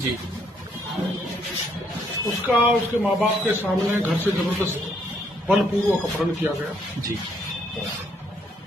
जी। उसका उसके माँ बाप के सामने घर से ज़बरदस्त बलपूर्वक अपहरण किया गया। जी।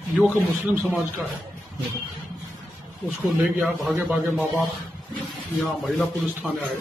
युवक मुस्लिम समाज का है। उसको ले गया भागे भागे माँ बाप यहाँ महिला पुलिस थाने आए।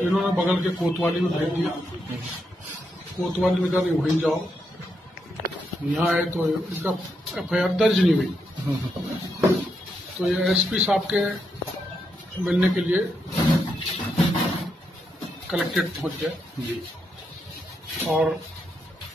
इन्होंने बगल के कोतवाली में भेज दिया। कोतवाली में कहा वहीं जाओ। यहाँ आए तो इनका एफ़ आई आर दर्ज नहीं हुई। तो ये एसपी साहब के मिलने के लिए कलेक्ट्रेट पहुँच गए। जी। और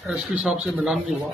एसपी साहब से मिलान नहीं हुआ।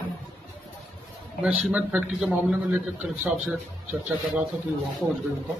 मैं सीमेंट फैक्ट्री के मामले में लेकर कलेक्टर साहब से चर्चा कर रहा था तो ये वहाँ पहुँच गए ऊपर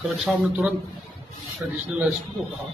कलेक्टर साहब ने तुरंत एडिशनल एसपी को कहा।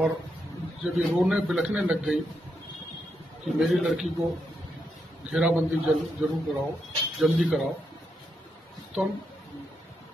और जब ये रोने बिलखने लग गई कि मेरी लड़की को घेराबंदी ज़रूर कराओ जल्दी कराओ तो हम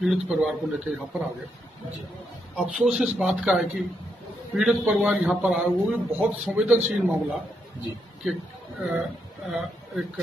पीड़ित परिवार को लेकर यहाँ पर आ गए। अफसोस इस बात का है कि पीड़ित परिवार यहाँ पर आए वो भी बहुत संवेदनशील मामला जी। कि एक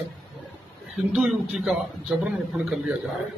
हिंदू युवती का जबरन अर्पण कर लिया जाए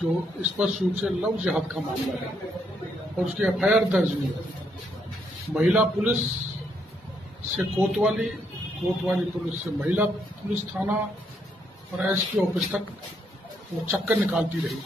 जो स्पष्ट रूप से लव जिहाद का मामला है और उसकी एफआईआर दर्ज नहीं हुई। महिला पुलिस से कोतवाली कोतवाली पुलिस से महिला पुलिस थाना और एसपी ऑफ़िस तक वो चक्कर निकालती रही।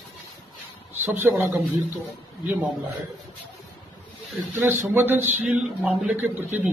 सबसे बड़ा गंभीर तो ये मामला है। इतने संवेदनशील मामले के प्रति भी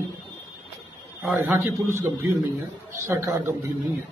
यहाँ की पुलिस गंभीर नहीं है, सरकार गंभीर नहीं है।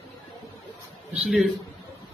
इसलिए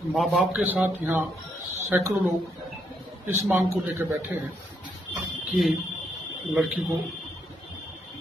माँ बाप के साथ यहाँ सैकड़ों लोग इस मांग को लेकर बैठे हैं कि लड़की को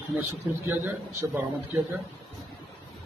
हमें सुपुर्द किया जाए, उसे बरामद किया जाए।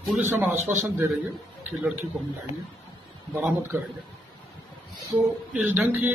पुलिस हमें आश्वासन दे रही है कि लड़की को हम लाएँगे, बरामद करेंगे। तो इस ढंग की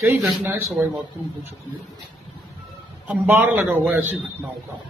कई घटनाएँ सवाई माधोपुर हो चुकी है। अंबार लगा हुआ ऐसी घटनाओं का,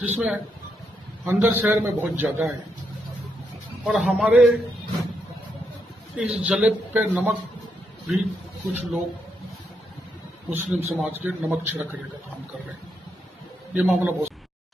जिसमें अंदर शहर में बहुत ज़्यादा है। और हमारे इस जले पे नमक भी कुछ लोग मुस्लिम समाज के नमक छिड़कने का काम कर रहे हैं। ये मामला बहुत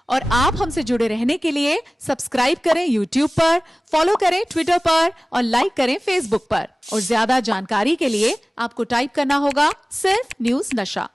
और आप हमसे जुड़े रहने के लिए सब्सक्राइब करें यूट्यूब पर फॉलो करें ट्विटर पर और लाइक करें फेसबुक पर। और ज़्यादा जानकारी के लिए आपको टाइप करना होगा सिर्फ़ न्यूज़ नशा।